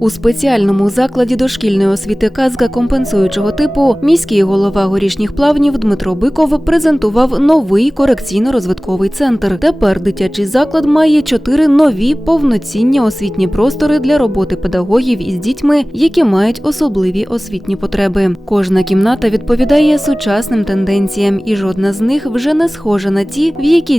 У спеціальному закладі дошкільної освіти казка компенсуючого типу міський голова горішніх плавнів Дмитро Биков презентував новий корекційно-розвитковий центр. Тепер дитячий заклад має чотири нові повноцінні освітні простори для роботи педагогів із дітьми, які мають особливі освітні потреби. Кожна кімната відповідає сучасним тенденціям, і жодна з них вже не схожа на ті, в які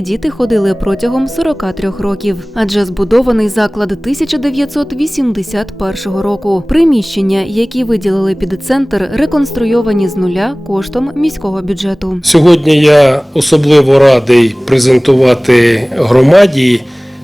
діти ходили протягом 43 років. Адже збудований заклад 1981 року. Приміщення, які виділили під центр, реконструйовані з нуля коштом міського бюджету. Сьогодні я особливо радий презентувати громаді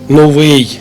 новий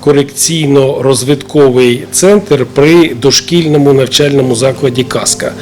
корекційно-розвитковий центр при дошкільному навчальному закладі Казка.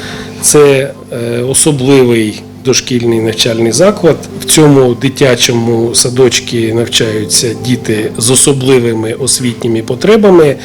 Це е, особливий дошкільний навчальний заклад. В цьому дитячому садочку навчаються діти з особливими освітніми потребами.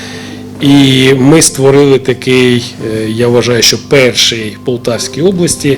І ми створили такий, е, я вважаю, що перший в Полтавській області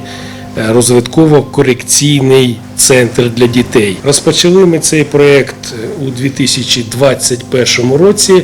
е, розвитково-корекційний центр для дітей. Розпочали ми цей проєкт у 2021 році,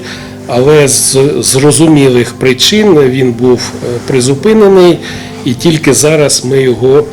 але з зрозумілих причин він був е, призупинений, і тільки зараз ми його е,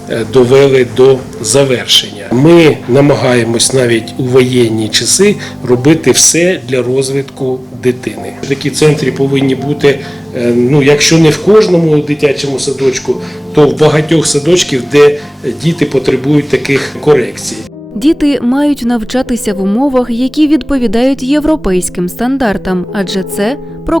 довели до завершення. Ми намагаємось навіть у воєнні часи робити все для розвитку дитини. Такі центри повинні бути, е, ну якщо не в кожному дитячому садочку, то в багатьох садочків, де діти потребують таких корекцій. Діти мають навчатися в умовах, які відповідають європейським стандартам, адже це про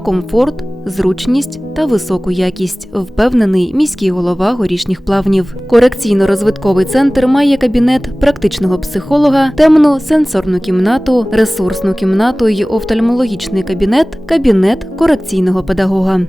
комфорт, зручність та високу якість, впевнений міський голова горішніх плавнів. Корекційно-розвитковий центр має кабінет практичного психолога, темну сенсорну кімнату, ресурсну кімнату й офтальмологічний кабінет, кабінет корекційного педагога.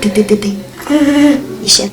Ти-ти-ти-ти. Ще.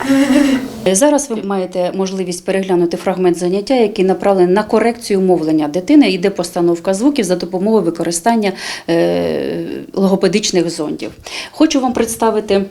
Зараз ви маєте можливість переглянути фрагмент заняття, який направлений на корекцію мовлення дитини. Йде постановка звуків за допомогою використання е, логопедичних зондів. Хочу вам представити.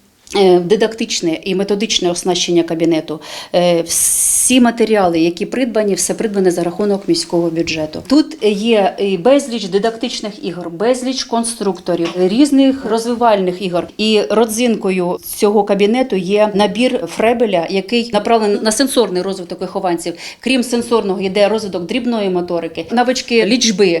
Е, Дидактичне і методичне оснащення кабінету. Е, Всі матеріали, які придбані, все придбане за рахунок міського бюджету. Тут є і безліч дидактичних ігор, безліч конструкторів, різних розвивальних ігор. І родзинкою цього кабінету є набір Фребеля, який направлений на сенсорний розвиток вихованців. Крім сенсорного, йде розвиток дрібної моторики, навички лічби,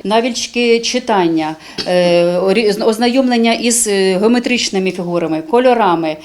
навички читання, е, ознайомлення із геометричними фігурами, кольорами,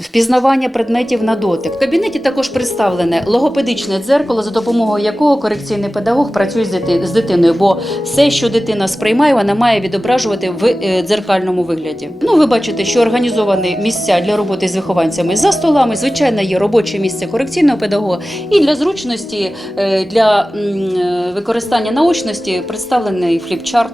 впізнавання предметів на дотик. В кабінеті також представлене логопедичне дзеркало, за допомогою якого корекційний педагог працює з дитиною, бо все, що дитина сприймає, вона має відображувати в е, дзеркальному вигляді. Ну, ви бачите, що організовані місця для роботи з вихованцями за столами. Звичайно, є робоче місце корекційного педагога. І для зручності, е, для е, використання наочності представлений фліпчарт.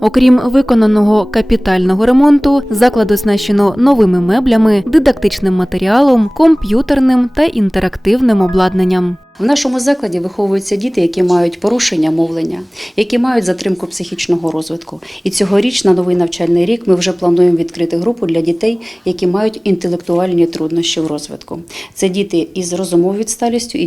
Окрім виконаного капітального ремонту, заклад оснащено новими меблями, дидактичним матеріалом, комп'ютерним та інтерактивним обладнанням. В нашому закладі виховуються діти, які мають порушення мовлення, які мають затримку психічного розвитку. І цьогоріч на новий навчальний рік ми вже плануємо відкрити групу для дітей, які мають інтелектуальні труднощі в розвитку. Це діти із розумовою відсталістю і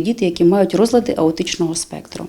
діти, які мають розлади аутичного спектру.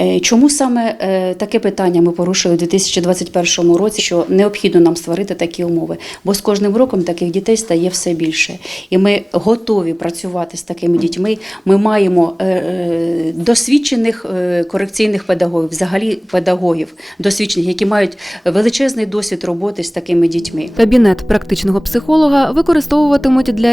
Е, Чому саме е, таке питання ми порушили у 2021 році, що необхідно нам створити такі умови? Бо з кожним роком таких дітей стає все більше, і ми готові працювати з такими дітьми. Ми маємо е, досвідчених корекційних педагогів, взагалі педагогів досвідчених, які мають величезний досвід роботи з такими дітьми. Кабінет практичного психолога використовуватимуть для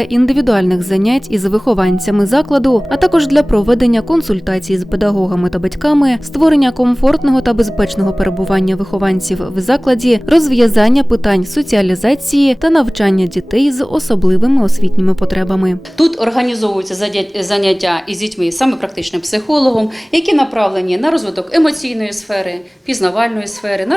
індивідуальних занять із вихованцями закладу, а також для проведення консультацій з педагогами та батьками, створення комфортного та безпечного перебування вихованців в закладі, розв'язання питань соціалізації та навчання дітей з особливими освітніми потребами. Тут організовуються заняття із дітьми саме практичним психологом, які направлені на розвиток емоційної сфери, пізнавальної сфери, на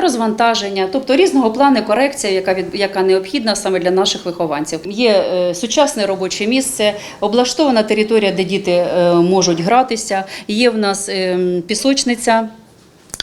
розвантаження, тобто різного плану корекція, яка від яка необхідна саме для наших вихованців. Є е, сучасне робоче місце, облаштована територія, де діти е, можуть гратися. Є в нас е, пісочниця.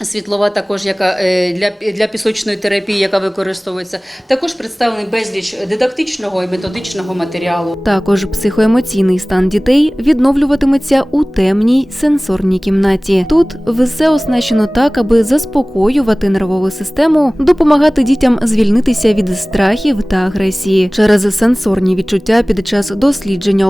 Світлова також, яка е, для, для пісочної терапії, яка використовується, також представлений безліч дидактичного і методичного матеріалу. Також психоемоційний стан дітей відновлюватиметься у темній сенсорній кімнаті. Тут все оснащено так, аби заспокоювати нервову систему, допомагати дітям звільнитися від страхів та агресії. Через сенсорні відчуття під час дослідження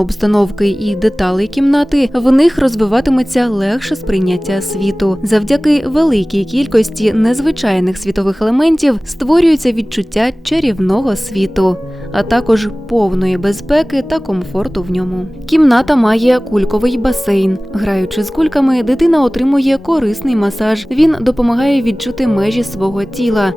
обстановки і деталей кімнати в них розвиватиметься легше сприйняття світу. Завдяки великій кількості незвичайних світових елементів створюється відчуття чарівного світу, а також повної безпеки та комфорту в ньому. Кімната має кульковий басейн. Граючи з кульками, дитина отримує корисний масаж. Він допомагає відчути межі свого тіла.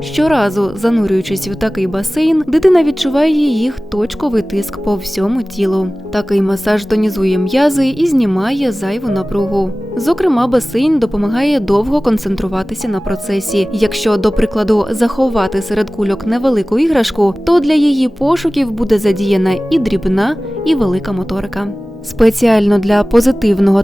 Щоразу, занурюючись в такий басейн, дитина відчуває їх точковий тиск по всьому тілу. Такий масаж тонізує м'язи і знімає зайву напругу. Зокрема, басейн допомагає довго концентруватися на процесі. Якщо, до прикладу, заховати серед кульок невелику іграшку, то для її пошуків буде задіяна і дрібна, і велика моторика. Спеціально для позитивного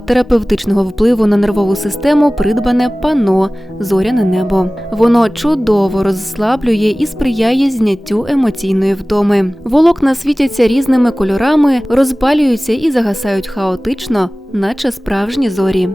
терапевтичного впливу на нервову систему придбане пано Зоряне небо. Воно чудово розслаблює і сприяє зняттю емоційної втоми. Волокна світяться різними кольорами, розпалюються і загасають хаотично, наче справжні зорі.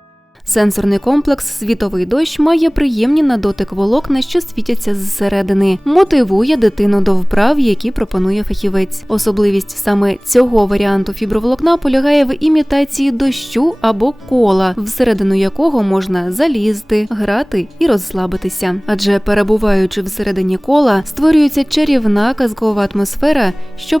Сенсорний комплекс Світовий дощ має приємні на дотик волокна, що світяться зсередини, мотивує дитину до вправ, які пропонує фахівець. Особливість саме цього варіанту фіброволокна полягає в імітації дощу або кола, всередину якого можна залізти, грати і розслабитися. Адже перебуваючи всередині кола, створюється чарівна казкова атмосфера, що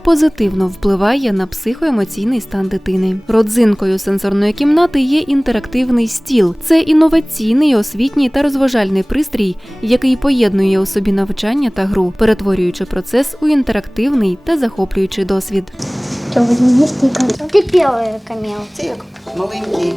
позитивно впливає на психоемоційний стан дитини. Родзинкою сенсорної кімнати є інтерактивний стіл. Це інноваційний освітній та розважальний пристрій, який поєднує у собі навчання та гру, перетворюючи процес у інтерактивний та захоплюючий досвід. Ти білий Ты. Це як маленький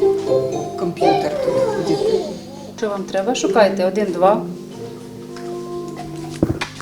комп'ютер тут. Що вам треба? Шукайте один-два.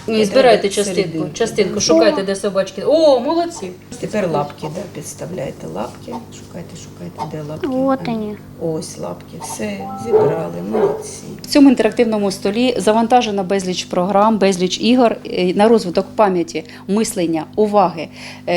І збирайте частинку. Частинку, шукайте, де собачки. О, молодці! Тепер лапки, да, підставляйте лапки. Шукайте, шукайте, де лапки. Вот А, они. Ось лапки. Все, зібрали, молодці. В цьому інтерактивному столі завантажено безліч програм, безліч ігор е, на розвиток пам'яті, мислення, уваги. Е,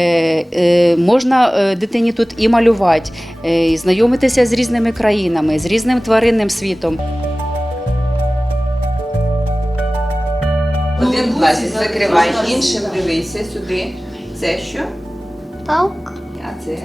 е, можна дитині тут і малювати, е, і знайомитися з різними країнами, з різним тваринним світом. Один глазик закривай, іншим дивися сюди. Це що? Палка. А це?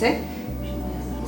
Це?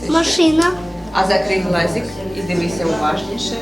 Це що? Машина. А закрий глазик і дивися уважніше.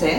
Це?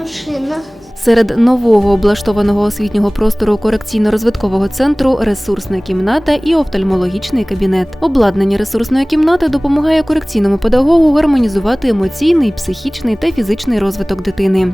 Машина. Серед нового облаштованого освітнього простору корекційно-розвиткового центру ресурсна кімната і офтальмологічний кабінет. Обладнання ресурсної кімнати допомагає корекційному педагогу гармонізувати емоційний, психічний та фізичний розвиток дитини.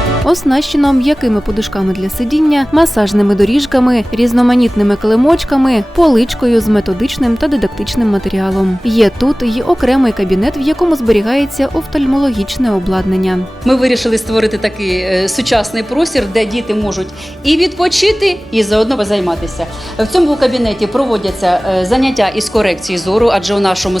Оснащено м'якими подушками для сидіння, масажними доріжками, різноманітними килимочками, поличкою з методичним та дидактичним матеріалом. Є тут і окремий кабінет, в якому зберігається офтальмологічне обладнання. Ми вирішили створити такий е, сучасний простір, де діти можуть і відпочити, і заодно позайматися. В цьому кабінеті проводяться е, заняття із корекції зору, адже у нашому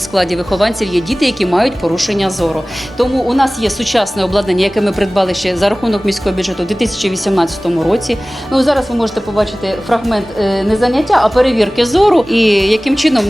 складі вихованців є діти, які мають порушення зору. Тому у нас є сучасне обладнання, яке ми придбали ще за рахунок міського бюджету у 2018 році. Ну зараз ви можете побачити фрагмент е, не заняття, а перевірки зору і яким чином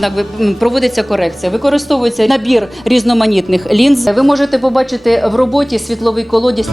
проводиться корекція. Використовується набір різноманітних лінз. Ви можете побачити в роботі світловий колодязь.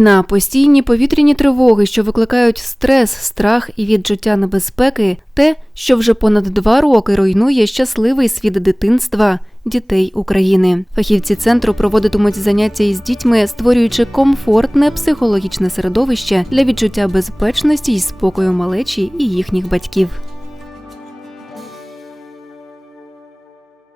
Війна, постійні повітряні тривоги, що викликають стрес, страх і відчуття небезпеки, те, що вже понад два роки руйнує щасливий світ дитинства дітей України. Фахівці центру проводитимуть заняття із дітьми, створюючи комфортне психологічне середовище для відчуття безпечності і спокою малечі і їхніх батьків.